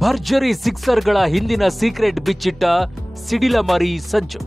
ಭರ್ಜರಿ ಸಿಕ್ಸರ್ಗಳ ಹಿಂದಿನ ಸೀಕ್ರೆಟ್ ಬಿಚ್ಚಿಟ್ಟ ಸಿಡಿಲ ಮರಿ ಸಂಜು.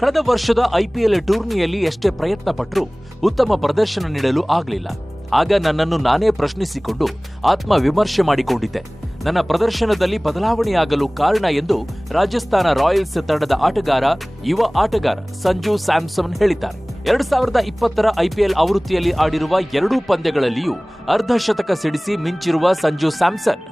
ಕಳೆದ ವರ್ಷದ ಐಪಿಎಲ್ ಟೂರ್ನಿಯಲ್ಲಿ ಎಷ್ಟೇ ಪ್ರಯತ್ನ ಪಟ್ಟರೂ ಉತ್ತಮ ಪ್ರದರ್ಶನ ನೀಡಲು ಆಗಲಿಲ್ಲ. ಆಗ ನನ್ನನ್ನು ನಾನೇ ಪ್ರಶ್ನಿಸಿಕೊಂಡು ಆತ್ಮ ವಿಮರ್ಶೆ ಮಾಡಿಕೊಂಡಿದ್ದೆ. ನನ್ನ ಪ್ರದರ್ಶನದಲ್ಲಿ ಬದಲಾವಣೆಯಾಗಲು ಕಾರಣ ಎಂದು ರಾಜಸ್ಥಾನ ರಾಯಲ್ಸ್ ತಂಡದ ಆಟಗಾರ, ಯುವ ಆಟಗಾರ ಸಂಜು ಸ್ಯಾಮ್ಸನ್ ಹೇಳಿದ್ದಾರೆ. ಎರಡ್ ಸಾವಿರದ ಇಪ್ಪತ್ತರ ಐಪಿಎಲ್ ಆವೃತ್ತಿಯಲ್ಲಿ ಆಡಿರುವ ಎರಡೂ ಪಂದ್ಯಗಳಲ್ಲಿಯೂ ಅರ್ಧ ಶತಕ ಸಿಡಿಸಿ ಮಿಂಚಿರುವ ಸಂಜು ಸ್ಯಾಮ್ಸನ್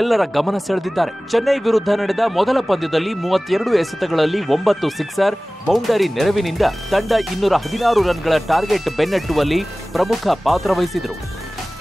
ಎಲ್ಲರ ಗಮನ ಸೆಳೆದಿದ್ದಾರೆ. ಚೆನ್ನೈ ವಿರುದ್ಧ ನಡೆದ ಮೊದಲ ಪಂದ್ಯದಲ್ಲಿ ಮೂವತ್ತೆರಡು ಎಸೆತಗಳಲ್ಲಿ ಒಂಬತ್ತು ಸಿಕ್ಸರ್ ಬೌಂಡರಿ ನೆರವಿನಿಂದ ತಂಡ ಇನ್ನೂರ ಹದಿನಾರು ರನ್ಗಳ ಟಾರ್ಗೆಟ್ ಬೆನ್ನಟ್ಟುವಲ್ಲಿ ಪ್ರಮುಖ ಪಾತ್ರ ವಹಿಸಿದರು.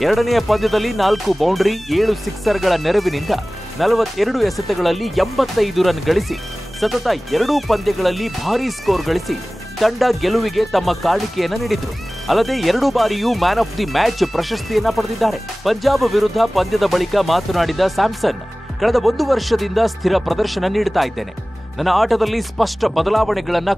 ಎರಡನೆಯ ಪಂದ್ಯದಲ್ಲಿ ನಾಲ್ಕು ಬೌಂಡರಿ, ಏಳು ಸಿಕ್ಸರ್ಗಳ ನೆರವಿನಿಂದ ನಲವತ್ತೆರಡು ಎಸೆತಗಳಲ್ಲಿ ಎಂಬತ್ತೈದು ರನ್ ಗಳಿಸಿ, ಸತತ ಎರಡೂ ಪಂದ್ಯಗಳಲ್ಲಿ ಭಾರೀ ಸ್ಕೋರ್ ಗಳಿಸಿ ತಂಡ ಗೆಲುವಿಗೆ ತಮ್ಮ ಕಾಣಿಕೆಯನ್ನು ನೀಡಿದ್ರು. ಅಲ್ಲದೆ ಎರಡು ಬಾರಿಯೂ ಮ್ಯಾನ್ ಆಫ್ ದಿ ಮ್ಯಾಚ್ ಪ್ರಶಸ್ತಿಯನ್ನ ಪಡೆದಿದ್ದಾರೆ. ಪಂಜಾಬ್ ವಿರುದ್ಧ ಪಂದ್ಯದ ಬಳಿಕ ಮಾತನಾಡಿದ ಸ್ಯಾಮ್ಸನ್, ಕಳೆದ ಒಂದು ವರ್ಷದಿಂದ ಸ್ಥಿರ ಪ್ರದರ್ಶನ ನೀಡುತ್ತಾ ಇದ್ದೇನೆ. ನನ್ನ ಆಟದಲ್ಲಿ ಸ್ಪಷ್ಟ ಬದಲಾವಣೆಗಳನ್ನು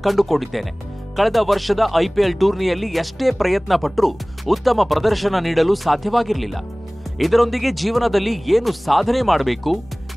ಕಂಡುಕೊಂಡಿದ್ದೇನೆ. ಕಳೆದ ವರ್ಷದ ಐಪಿಎಲ್ ಟೂರ್ನಿಯಲ್ಲಿ ಎಷ್ಟೇ ಪ್ರಯತ್ನ ಪಟ್ಟರೂ ಉತ್ತಮ ಪ್ರದರ್ಶನ ನೀಡಲು ಸಾಧ್ಯವಾಗಿರಲಿಲ್ಲ. ಇದರೊಂದಿಗೆ ಜೀವನದಲ್ಲಿ ಏನು ಸಾಧನೆ ಮಾಡಬೇಕು,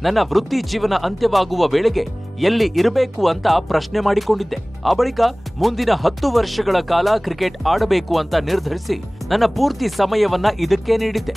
ನನ್ನ ವೃತ್ತಿ ಜೀವನ ಅಂತ್ಯವಾಗುವ ವೇಳೆಗೆ ಎಲ್ಲಿ ಇರಬೇಕು ಅಂತ ಪ್ರಶ್ನೆ ಮಾಡಿಕೊಂಡಿದ್ದೆ. ಆ ಬಳಿಕ ಮುಂದಿನ ಹತ್ತು ವರ್ಷಗಳ ಕಾಲ ಕ್ರಿಕೆಟ್ ಆಡಬೇಕು ಅಂತ ನಿರ್ಧರಿಸಿ ನನ್ನ ಪೂರ್ತಿ ಸಮಯವನ್ನ ಇದಕ್ಕೆ ನೀಡಿದ್ದೆ.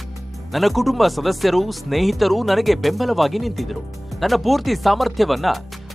ನನ್ನ ಕುಟುಂಬ ಸದಸ್ಯರು, ಸ್ನೇಹಿತರು ನನಗೆ ಬೆಂಬಲವಾಗಿ ನಿಂತಿದ್ರು ನನ್ನ ಪೂರ್ತಿ ಸಾಮರ್ಥ್ಯವನ್ನ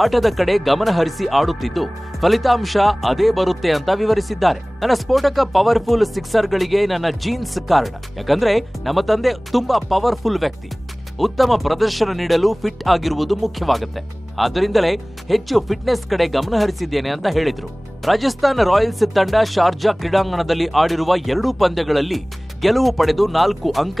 ಆಟದ ಕಡೆ ಗಮನ ಹರಿಸಿ ಆಡುತ್ತಿದ್ದು ಫಲಿತಾಂಶ ಅದೇ ಬರುತ್ತೆ ಅಂತ ವಿವರಿಸಿದ್ದಾರೆ. ನನ್ನ ಸ್ಫೋಟಕ ಪವರ್ಫುಲ್ ಸಿಕ್ಸರ್ ಗಳಿಗೆ ನನ್ನ ಜೀನ್ಸ್ ಕಾರಣ ಯಾಕಂದ್ರೆ ನಮ್ಮ ತಂದೆ ತುಂಬಾ ಪವರ್ಫುಲ್ ವ್ಯಕ್ತಿ. ಉತ್ತಮ ಪ್ರದರ್ಶನ ನೀಡಲು ಫಿಟ್ ಆಗಿರುವುದು ಮುಖ್ಯವಾಗುತ್ತೆ. ಆದ್ದರಿಂದಲೇ ಹೆಚ್ಚು ಫಿಟ್ನೆಸ್ ಕಡೆ ಗಮನ ಹರಿಸಿದ್ದೇನೆ ಅಂತ ಹೇಳಿದ್ರು. ರಾಜಸ್ಥಾನ್ ರಾಯಲ್ಸ್ ತಂಡ ಶಾರ್ಜಾ ಕ್ರೀಡಾಂಗಣದಲ್ಲಿ ಆಡಿರುವ ಎರಡೂ ಪಂದ್ಯಗಳಲ್ಲಿ ಗೆಲುವು ಪಡೆದು ನಾಲ್ಕು ಅಂಕ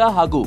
ಹಾಗೂ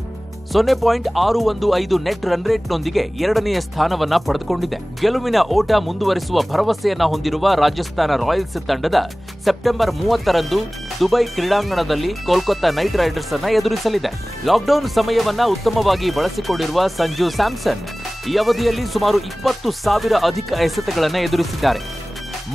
ಸೊನ್ನೆ ಪಾಯಿಂಟ್ ಆರು ಒಂದು ಐದು ನೆಟ್ ರನ್ ರೇಟ್ನೊಂದಿಗೆ ಎರಡನೆಯ ಸ್ಥಾನವನ್ನ ಪಡೆದುಕೊಂಡಿದೆ. ಗೆಲುವಿನ ಓಟ ಮುಂದುವರಿಸುವ ಭರವಸೆಯನ್ನ ಹೊಂದಿರುವ ರಾಜಸ್ಥಾನ ರಾಯಲ್ಸ್ ತಂಡದ ಸೆಪ್ಟೆಂಬರ್ ಮೂವತ್ತರಂದು ದುಬೈ ಕ್ರೀಡಾಂಗಣದಲ್ಲಿ ಕೋಲ್ಕತ್ತಾ ನೈಟ್ ರೈಡರ್ಸ್ ಅನ್ನ ಎದುರಿಸಲಿದೆ. ಲಾಕ್ಡೌನ್ ಸಮಯವನ್ನ ಉತ್ತಮವಾಗಿ ಬಳಸಿಕೊಂಡಿರುವ ಸಂಜು ಸ್ಯಾಮ್ಸನ್ ಈ ಅವಧಿಯಲ್ಲಿ ಸುಮಾರು ಇಪ್ಪತ್ತು ಸಾವಿರ ಅಧಿಕ ಎಸೆತಗಳನ್ನು ಎದುರಿಸಿದ್ದಾರೆ.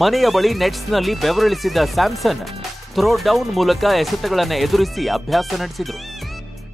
ಮನೆಯ ಬಳಿ ನೆಟ್ಸ್ನಲ್ಲಿ ಬೆವರಳಿಸಿದ ಸ್ಯಾಮ್ಸನ್ ಥ್ರೋ ಡೌನ್ ಮೂಲಕ ಎಸೆತಗಳನ್ನು ಎದುರಿಸಿ ಅಭ್ಯಾಸ ನಡೆಸಿದರು.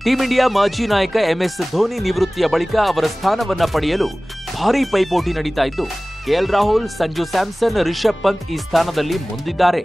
ಟೀಂ ಇಂಡಿಯಾ ಮಾಜಿ ನಾಯಕ ಎಂಎಸ್ ಧೋನಿ ನಿವೃತ್ತಿಯ ಬಳಿಕ ಅವರ ಸ್ಥಾನವನ್ನ ಪಡೆಯಲು ಭಾರೀ ಪೈಪೋಟಿ ನಡೀತಾ ಇದ್ದು ಕೆಎಲ್ ರಾಹುಲ್, ಸಂಜು ಸ್ಯಾಮ್ಸನ್, ರಿಷಬ್ ಪಂತ್ ಈ ಸ್ಥಾನದಲ್ಲಿ ಮುಂದಿದ್ದಾರೆ.